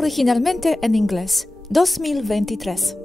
originalmente en inglés, 2023.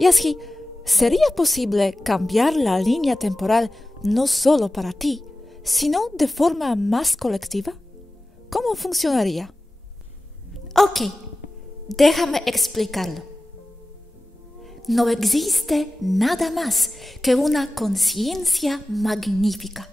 Y así, ¿sería posible cambiar la línea temporal no solo para ti, sino de forma más colectiva? ¿Cómo funcionaría? Ok, déjame explicarlo. No existe nada más que una conciencia magnífica.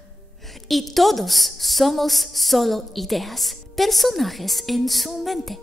Y todos somos solo ideas, personajes en su mente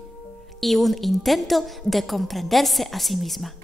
y un intento de comprenderse a sí misma.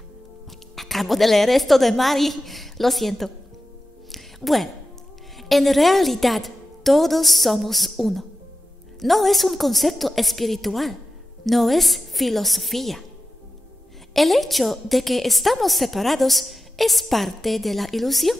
Acabo de leer esto de Mari, lo siento. Bueno, en realidad todos somos uno. No es un concepto espiritual, no es filosofía. El hecho de que estamos separados es parte de la ilusión,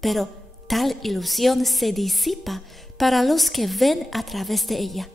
pero tal ilusión se disipa para los que ven a través de ella.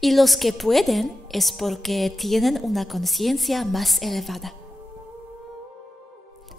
Y los que pueden es porque tienen una conciencia más elevada.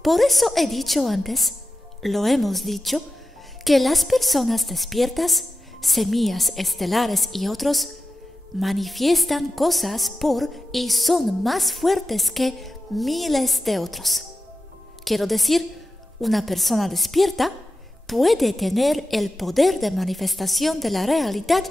Por eso he dicho antes, lo hemos dicho, que las personas despiertas, semillas estelares y otros, manifiestan cosas por y son más fuertes que miles de otros. Quiero decir, una persona despierta puede tener el poder de manifestación de la realidad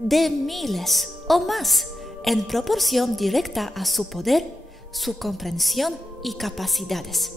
de miles o más en proporción directa a su poder, su comprensión y capacidades.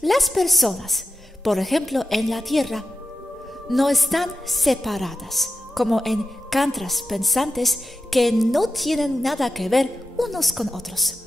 Las personas, por ejemplo, en la Tierra, no están separadas, como en cantras pensantes que no tienen nada que ver unos con otros.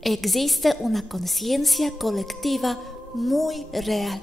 Existe una conciencia colectiva muy real.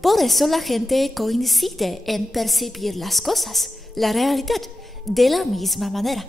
Por eso la gente coincide en percibir las cosas, la realidad, de la misma manera.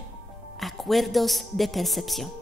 Acuerdos de percepción.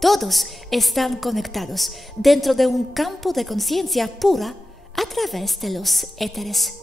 Todos están conectados dentro de un campo de conciencia pura a través de los éteres.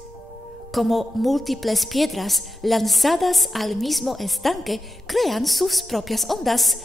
Como múltiples piedras lanzadas al mismo estanque crean sus propias ondas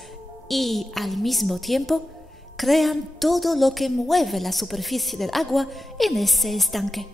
y al mismo tiempo crean todo lo que mueve la superficie del agua en ese estanque.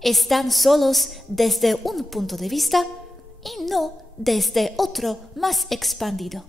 Están solos desde un punto de vista y no desde otro más expandido.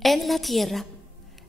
En la Tierra,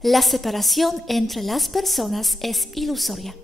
la separación entre las personas es ilusoria,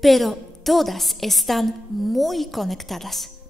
pero todas están muy conectadas.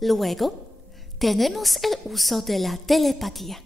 Luego, tenemos el uso de la telepatía.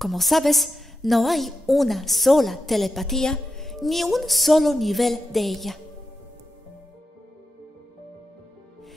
Como sabes, no hay una sola telepatía ni un solo nivel de ella.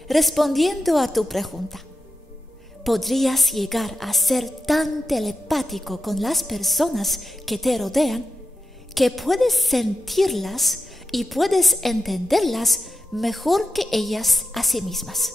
Respondiendo a tu pregunta, podrías llegar a ser tan telepático con las personas que te rodean que puedes sentirlas y puedes entenderlas mejor que ellas a sí mismas.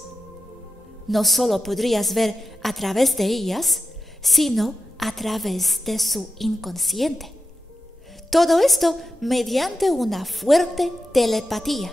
No solo podrías ver a través de ellas, sino a través de su inconsciente. Todo esto mediante una fuerte telepatía,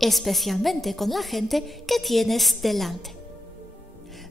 especialmente con la gente que tienes delante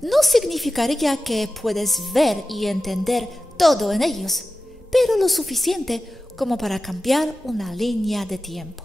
no significaría que puedes ver y entender todo en ellos, pero lo suficiente como para cambiar una línea de tiempo.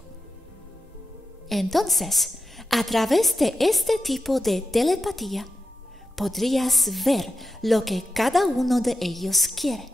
Entonces, a través de este tipo de telepatía, podrías ver lo que cada uno de ellos quiere.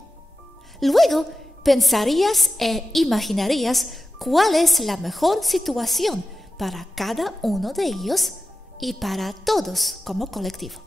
Luego, pensarías e imaginarías cuál es la mejor situación para cada uno de ellos y para todos como colectivo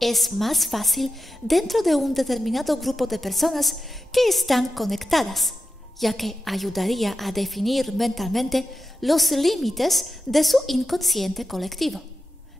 es más fácil dentro de un determinado grupo de personas que están conectadas, ya que ayudaría a definir mentalmente los límites de su inconsciente colectivo,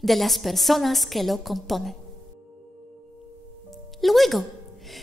de las personas que lo componen. Luego,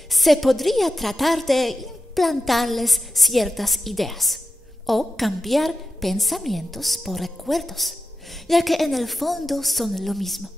se podría tratar de implantarles ciertas ideas o cambiar pensamientos por recuerdos, ya que en el fondo son lo mismo.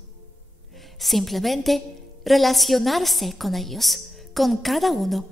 Simplemente relacionarse con ellos, con cada uno,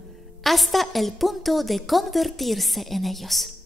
hasta el punto de convertirse en ellos.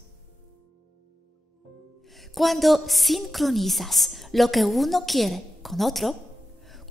Cuando sincronizas lo que uno quiere con otro,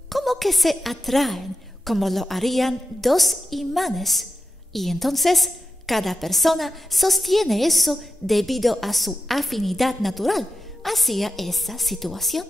como que se atraen como lo harían dos imanes y entonces Cada persona sostiene eso debido a su afinidad natural hacia esa situación.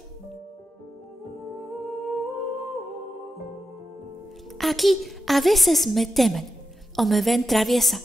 Aquí a veces me temen o me ven traviesa,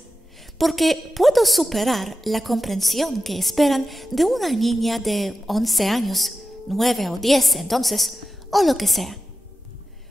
porque puedo superar la comprensión que esperan de una niña de 11 años, 9 o 10 entonces, o lo que sea.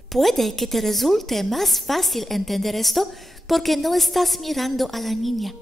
Puede que te resulte más fácil entender esto porque no estás mirando a la niña,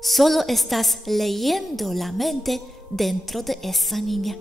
solo estás leyendo la mente dentro de esa niña.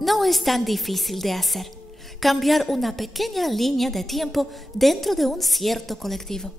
No es tan difícil de hacer cambiar una pequeña línea de tiempo dentro de un cierto colectivo.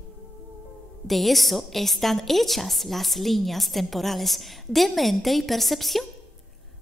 De eso están hechas las líneas temporales de mente y percepción.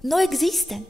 No existen.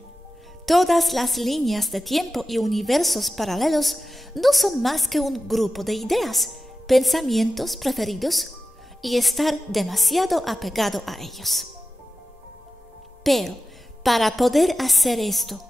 Todas las líneas de tiempo y universos paralelos no son más que un grupo de ideas, pensamientos preferidos y estar demasiado apegado a ellos. Pero para poder hacer esto,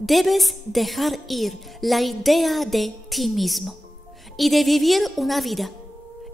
debes dejar ir la idea de ti mismo y de vivir una vida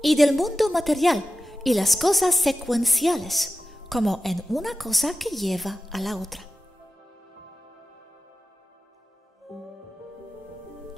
y del mundo material y las cosas secuenciales como en una cosa que lleva a la otra.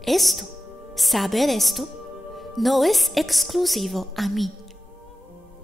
Esto, saber esto, no es exclusivo a mí.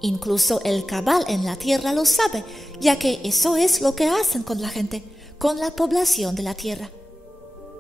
Incluso el cabal en la tierra lo sabe, ya que eso es lo que hacen con la gente, con la población de la tierra.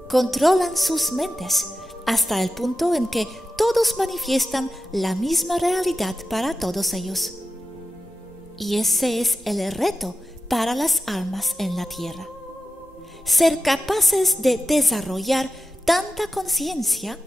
Controlan sus mentes hasta el punto en que todos manifiestan la misma realidad para todos ellos. Y ese es el reto para las almas en la tierra. Ser capaces de desarrollar tanta conciencia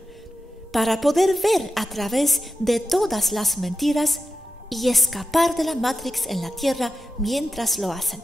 para poder ver a través de todas las mentiras y escapar de la Matrix en la tierra mientras lo hacen.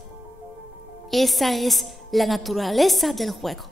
Esa es la naturaleza del juego.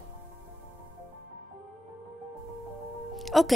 Ok,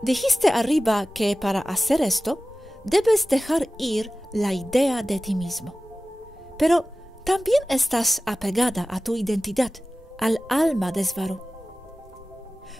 dijiste arriba que para hacer esto debes dejar ir la idea de ti mismo. Pero también estás apegada a tu identidad, al alma de Svaru.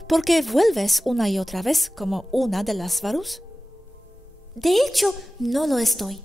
Porque vuelves una y otra vez como una de las Svarus. De hecho, no lo estoy.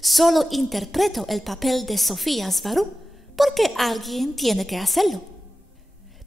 Solo interpreto el papel de Sofía Svaru porque alguien tiene que hacerlo.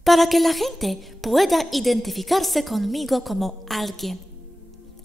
Para que la gente pueda identificarse conmigo como alguien.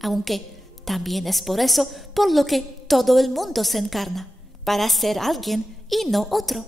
Aunque también es por eso por lo que todo el mundo se encarna, para ser alguien y no otro.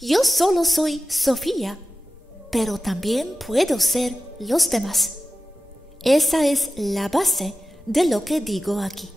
Yo solo soy Sofía, pero también puedo ser los demás. Esa es la base de lo que digo aquí.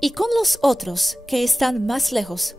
Y con los otros que están más lejos,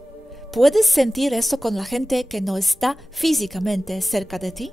¿puedes sentir eso con la gente que no está físicamente cerca de ti?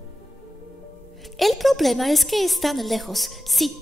El problema es que están lejos, sí,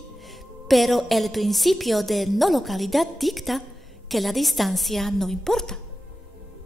pero el principio de no localidad dicta que la distancia no importa.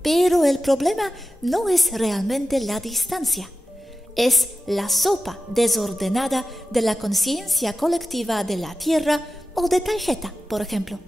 Pero el problema no es realmente la distancia, es la sopa desordenada de la conciencia colectiva de la Tierra o de Taijeta, por ejemplo.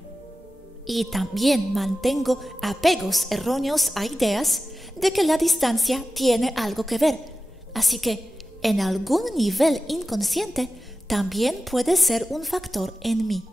Y también mantengo apegos erróneos a ideas de que la distancia tiene algo que ver. Así que, en algún nivel inconsciente, también puede ser un factor en mí.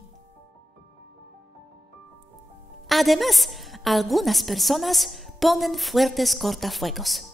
Además, algunas personas ponen fuertes cortafuegos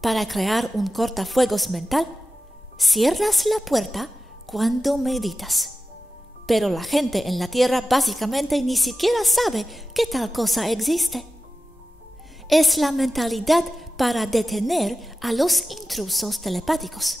para crear un cortafuegos mental, cierras la puerta cuando meditas. Pero la gente en la Tierra básicamente ni siquiera sabe que tal cosa existe. Es la mentalidad para detener a los intrusos telepáticos.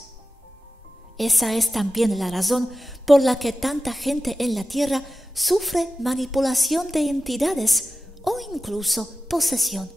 Esa es también la razón por la que tanta gente en la Tierra sufre manipulación de entidades o incluso posesión.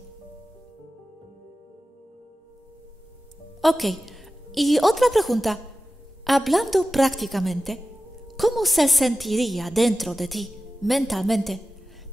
Ok, y otra pregunta. Hablando prácticamente, ¿cómo se sentiría dentro de ti, mentalmente,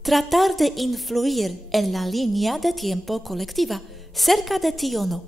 tratar de influir en la línea de tiempo colectiva, cerca de ti o no?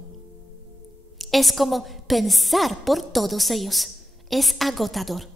Es como pensar por todos ellos. Es agotador.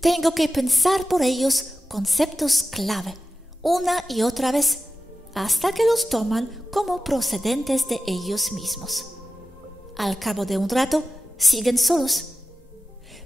Tengo que pensar por ellos conceptos clave, una y otra vez, hasta que los toman como procedentes de ellos mismos. Al cabo de un rato, siguen solos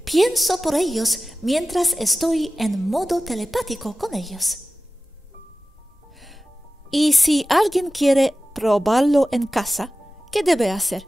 Pienso por ellos mientras estoy en modo telepático con ellos. Y si alguien quiere probarlo en casa, ¿qué debe hacer?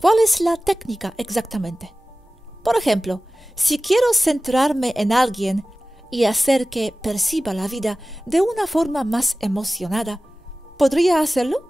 ¿Cuál es la técnica exactamente? Por ejemplo, si quiero centrarme en alguien y hacer que perciba la vida de una forma más emocionada, ¿podría hacerlo?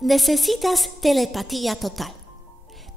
Necesitas telepatía total,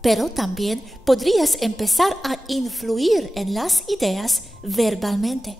pero también podrías empezar a influir en las ideas verbalmente.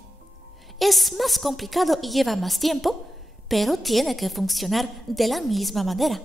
Es más complicado y lleva más tiempo, pero tiene que funcionar de la misma manera.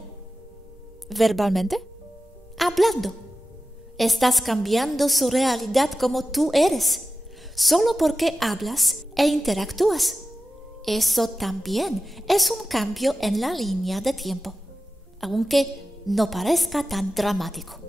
¿Verbalmente? Hablando. Estás cambiando su realidad como tú eres, solo porque hablas e interactúas. Eso también es un cambio en la línea de tiempo, aunque no parezca tan dramático.